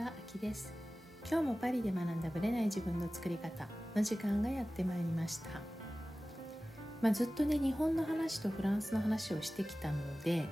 は、あきです。今日もパリで学んだブレない自分の作り方。の時間がやってまいりました。まあ、ずっとね日本の話とフランスの話をしてきたので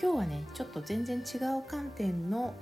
今日はねちょっと全然違う観点の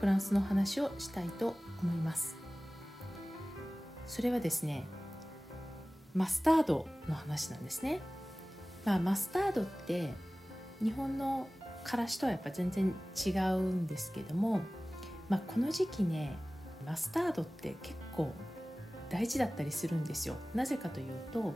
フランスの話をしたいと思います。それはですねマスタードの話なんですね。まあマスタードって日本のからしとはやっぱ全然違うんですけども、まあ、この時期ねマスタードって結構大事だったりするんですよ。なぜかというと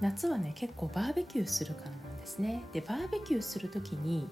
夏はね結構バーベキューするからなんですね。でバーベキューする時に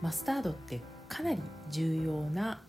マスタードってかなり重要な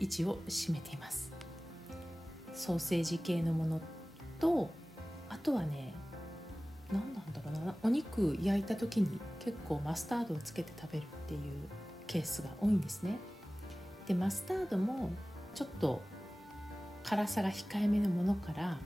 位置を占めています。ソーセージ系のものとあとはね何なんだろうなお肉焼いた時に結構マスタードをつけて食べるっていうケースが多いんですね。でマスタードもちょっと辛さが控えめのものから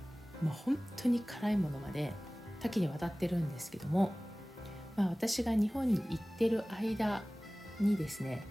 もう本当に辛いものまで多岐にわたってるんですけども、まあ、私が日本に行ってる間にですね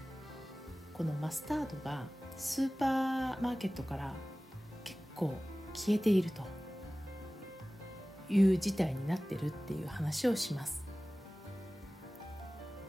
このマスタードがスーパーマーケットから結構消えているという事態になってるっていう話をします。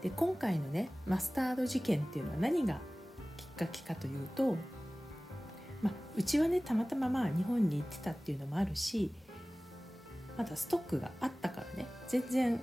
で今回のねマスタード事件っていうのは何がきかというと、まあ、うちはねたまたままあ日本に行ってたっていうのもあるしまだストックがあったからね全然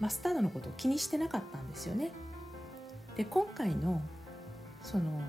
マスタードのことを気にしてなかったんですよね。で今回のその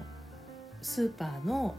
スーパーの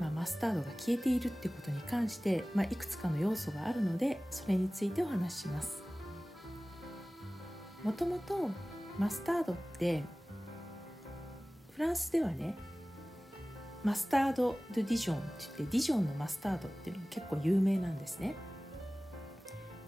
まあ、マスタードが消えているってことに関して、まあ、いくつかの要素があるのでそれについてお話しします。もともとマスタードってランスではねマスタード・ドゥ・ディジョンって言ってディジョンのマスタードっていうのが結構有名なんですね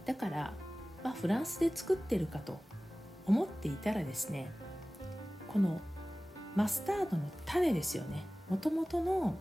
だから、まあ、フランスで作ってるかと思っていたらですねこのマスタードの種ですよねもともとの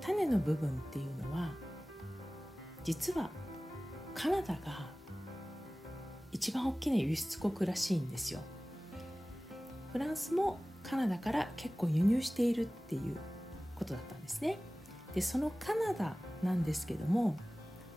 種の部分っていうのは実はカナダが一番大きな輸出国らしいんですよ。フランスもカナダから結構輸入しているっていうことだったんですね。でそのカナダなんですけども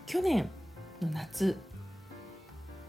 去年の夏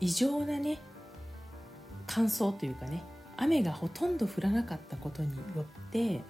異常なね乾燥というかね雨がほとんど降らなかったことによって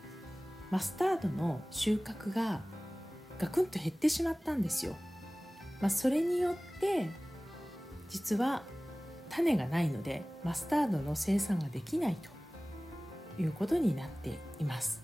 マスタードの収穫がガクンと減ってしまったんですよ。まあ、それによって実は種がないのでマスタードの生産ができないということになっています。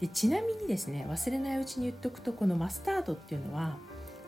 でちなみにですね忘れないうちに言っておくとこのマスタードっていうのは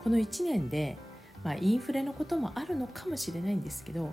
この1年で、まあ、インフレのこともあるのかもしれないんですけど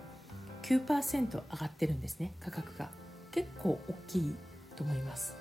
9%上がってるんですね価格が結構大きいと思います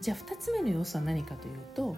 じゃあ2つ目の要素は何かというと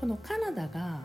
このカナダが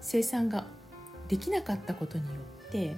生産ができなかったことによって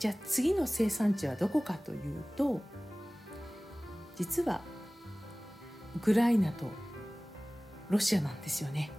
じゃあ次の生産地はどこかというと実はウクライナとロシアなんですよね。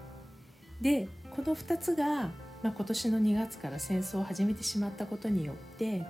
でこの2つが、まあ、今年の2月から戦争を始めてしまったことによって、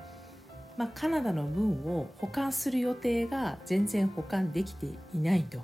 まあ、カナダの分を保管する予定が全然保管できていないと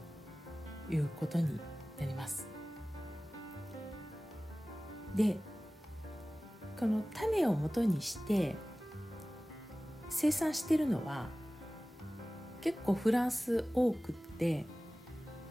いうことになります。でこの種をもとにして生産してるのは結構フランス多くって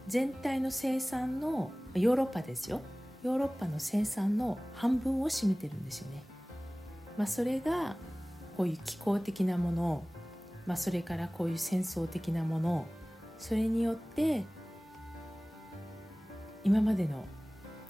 全体の生産のヨーロッパですよヨーロッパの生産の半分を占めてるんですよね。まあ、それがこういう気候的なもの、まあ、それからこういう戦争的なものそれによって今までの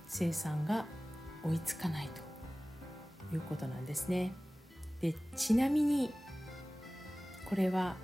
生産が追いつかないということなんですね。でちなみにこれは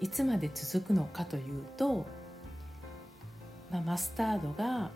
いつまで続くのかというと、まあ、マスタードが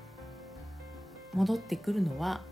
戻ってくるのは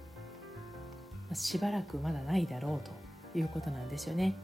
しばらくまだないだろうということなんですよね。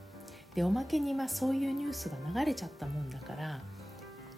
でおまけにまあそういうニュースが流れちゃったもんだから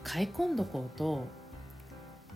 買い込んどこうと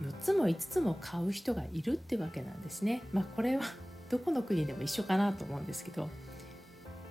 4つも5つも買う人がいるってわけなんですね。まあこれはどこの国でも一緒かなと思うんですけど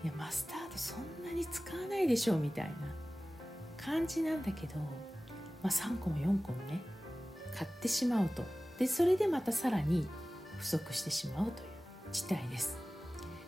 いやマスタードそんなに使わないでしょうみたいな。感じなんだけど、まあ、3個も4個もね買ってしまうと。でそれでまたさらに不足してしまうという事態です。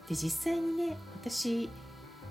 で実際にね私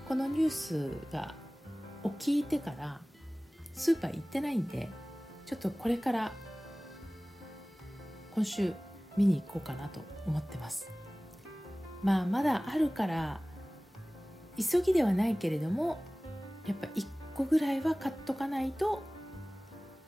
このニュースがを聞いてからスーパー行ってないんでちょっとこれから今週見に行こうかなと思ってます。まあまだあるから急ぎではないけれどもやっぱ1個ぐらいは買っとかないと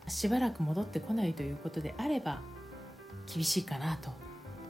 しばらく戻ってこないということであれば厳しいかなと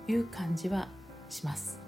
いう感じはします。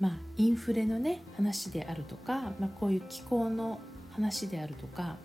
まあ、インフレのね話であるとか、まあ、こういう気候の話であるとか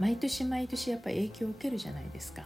毎年毎年やっぱり影響を受けるじゃないですか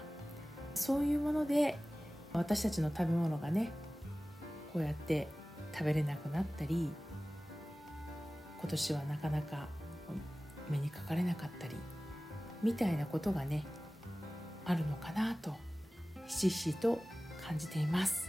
そういうもので私たちの食べ物がねこうやって食べれなくなったり今年はなかなか目にかかれなかったりみたいなことがねあるのかなとひしひしと感じています。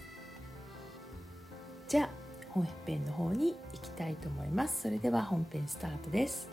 じゃあ本編の方に行きたいと思います。それでは本編スタートです。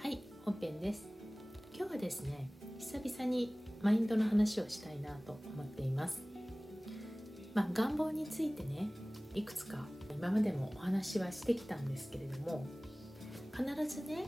はい本編です。今日はですね久々にマインドの話をしたいなと思っています。まあ願望についてねいくつか今までもお話はしてきたんですけれども必ずね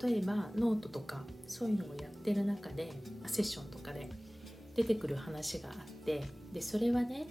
例えばノートとかそういうのをやってる中でセッションとかで出てくる話があってでそれはね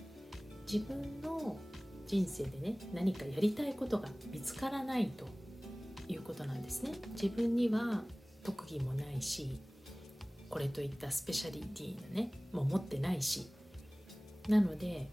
自分の人生でね何かやりたいことが見つからないということなんですね。自分には特技もないしこれといったスペシャリティのねもう持ってないしなので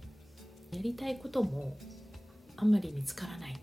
やりたいこともあんまり見つからない。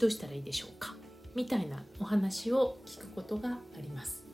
どうしたらいいでしょうか？みたいなお話を聞くことがあります。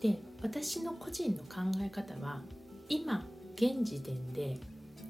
で私の個人の考え方は今現時点で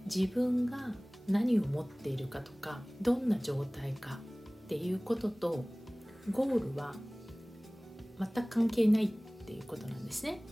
自分が何を持っているかとかどんな状態かっていうこととゴールは全く関係ないっていうことなんですね。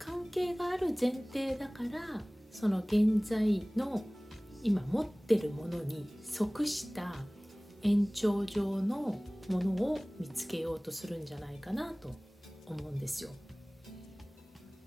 関係がある前提だからその現在の今持ってるものに即した延長上のものを見つけようとするんじゃないかなと思うんですよ。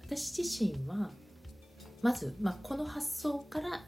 私自身はまず、まあ、この発想から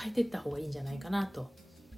変えていった方がいいんじゃないかなと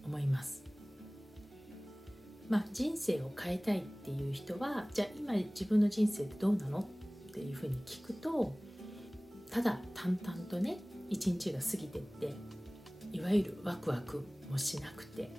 思います。まあ、人生を変えたいっていう人はじゃあ今自分の人生ってどうなのっていうふうに聞くとただ淡々とね一日が過ぎてっていわゆるワクワクもしなくて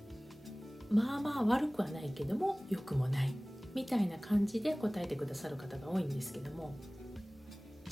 まあまあ悪くはないけども良くもないみたいな感じで答えてくださる方が多いんですけども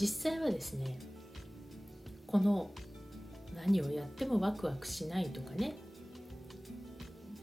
実際はですねこの何をやってもワクワクしないとかね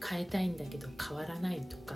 変えたいんだけど変わらないとか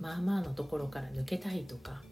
まあまあのところから抜けたいとか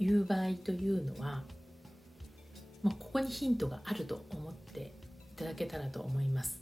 いう場合というのはまあ、ここにヒントがあると思っていただけたらと思います。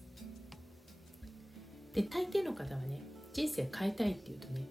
で大抵の方はね人生変えたいっていうとね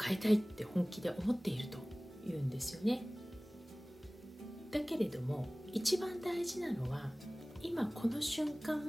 変えたいって本気で思っていると言うんですよね。だけれども一番大事なのは今この瞬間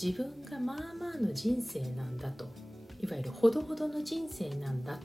自分がまあまあの人生なんだといわゆるほどほどの人生なんだ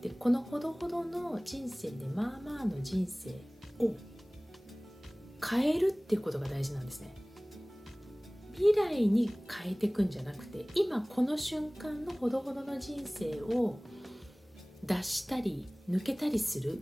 でこのほどほどの人生でまあまあの人生を変えるっていうことが大事なんですね。未来に変えていくんじゃなくて今この瞬間のほどほどの人生を出したり抜けたりするっ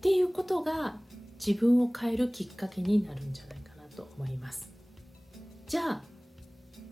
ていうことが自分を変えるきっかけになるんじゃないかなと思います。じゃあ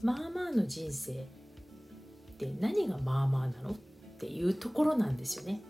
まあまあの人生って何がまあまあなの？っていうところなんですよね。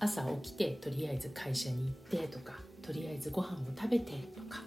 朝起きてとりあえず会社に行ってとかとりあえずご飯を食べてとか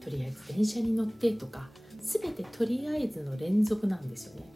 とりあえず電車に乗ってとか全てとりあえずの連続なんですよね。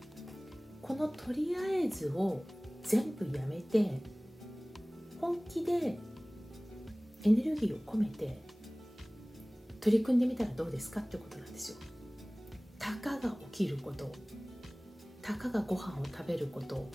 このとりあえずを全部やめて本気でエネルギーを込めて取り組んでみたらどうですかってことなんですよ。たかが起きることたかがご飯を食べること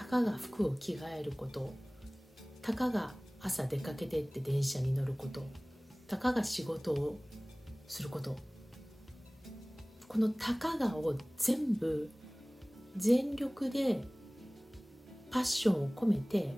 たかが服を着替えること。たかが朝出かけてって電車に乗ること。たかが仕事をすること。このたかがを全部全力でパッションを込めて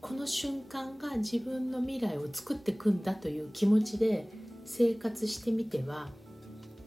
この瞬間が自分の未来を作っていくんだという気持ちで生活してみては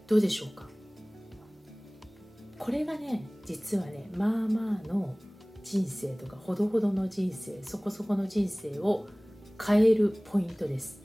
どうでしょうか？これがね実はねまあまあの人生とかほどほどの人生そこそこの人生を変えるポイントです。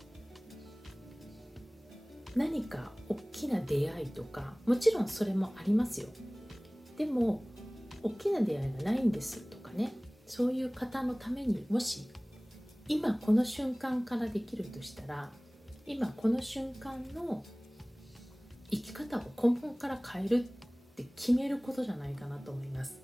何か大きな出会いとかもちろんそれもありますよ。でも大きな出会いがないんですとかねそういう方のためにもし今この瞬間からできるとしたら今この瞬間の生き方を根本から変えるっって決めることじゃないかなと思います。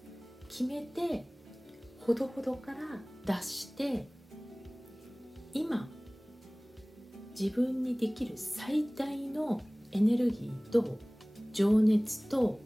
決めてほどほどから出して今自分にできる最大のエネルギーと情熱と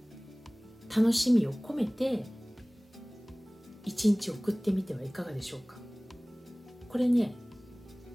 楽しみを込めて一日送ってみてはいかがでしょうか。これね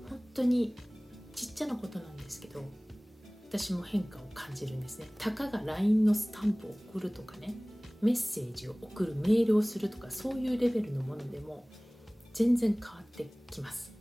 本当にちっちゃなことなんですけど私も変化を感じるんですね。たかが LINE のスタンプを送るとかねメッセージを送るメールをするとかそういうレベルのものでも全然変わってきます。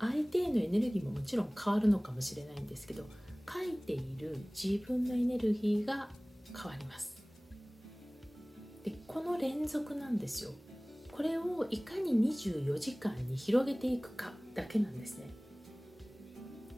相手へのエネルギーももちろん変わるのかもしれないんですけど書いている自分のエネルギーが変わります。でこの連続なんですよ。これをいかに24時間に広げていくかだけなんですね。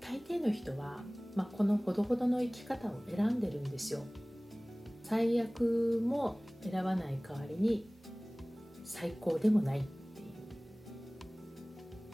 大抵の人は、まあ、このほどほどの生き方を選んでるんですよ。最悪も選ばない代わりに最高でもないっていう。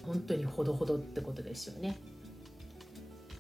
本当にほどほどってことですよね。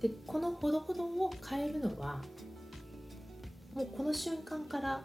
でこのほどほどを変えるのはもうこの瞬間から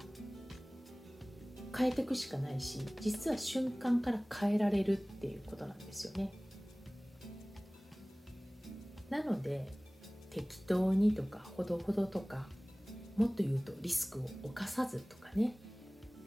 変えていくしかないし実は瞬間から変えられるっていうことなんですよね。なので適当にとかほどほどとかもっと言うとリスクを冒さずとかね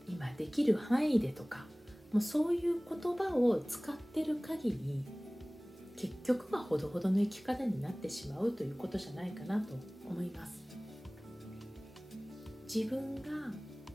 今できる範囲でとかもうそういう言葉を使ってる限り結局はほどほどの生き方になってしまうということじゃないかなと思います。自分が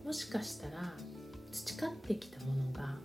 もしかしたら培ってきたものが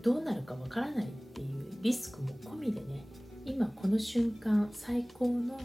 どうなるかわからないっていうリスクも込みでね今この瞬間最高の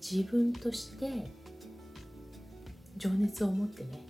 自分として情熱を持ってね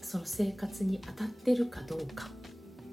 その生活に当たってるかどうか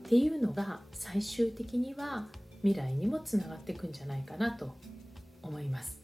っていうのが最終的には未来にもつながっていくんじゃないかなと思います、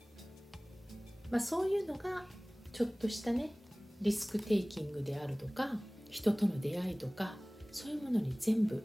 まあ、そういうのがちょっとしたねリスクテイキングであるとか人との出会いとかそういうものに全部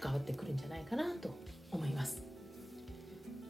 関わってくるんじゃないかなと思います。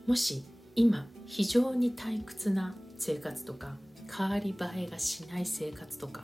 もし今非常に退屈な生活とか変わり映えがしない生活とか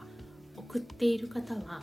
送っている方は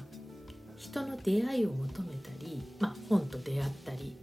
人の出会いを求めたり、まあ、本と出会ったり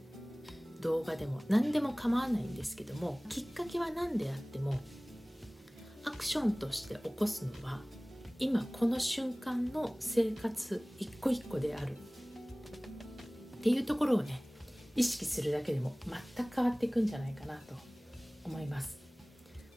動画でも何でも構わないんですけどもきっかけは何であってもアクションとして起こすのは今この瞬間の生活一個一個であるっていうところをね意識するだけでも全く変わっていくんじゃないかなと思います。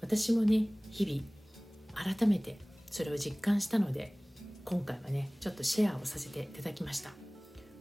私もね日々改めてそれを実感したので今回はねちょっとシェアをさせていただきました。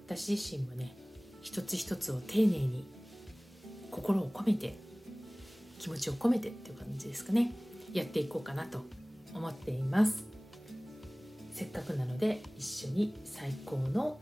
私自身もね一つ一つを丁寧に心を込めて気持ちを込めてっていう感じですかね。やっていこうかなと思っています。せっかくなので一緒に最高の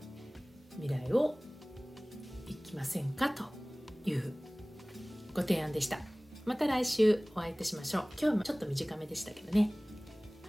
未来をいきませんか？というご提案でした。また来週お会いいたしましょう。今日もちょっと短めでしたけどね。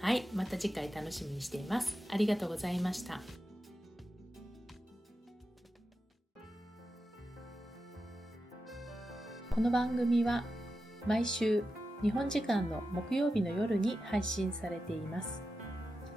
はい。また次回楽しみにしています。ありがとうございました。この番組は毎週日本時間の木曜日の夜に配信されています。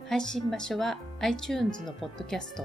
配信場所は iTunes のポッドキャスト、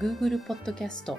Google ポッドキャスト、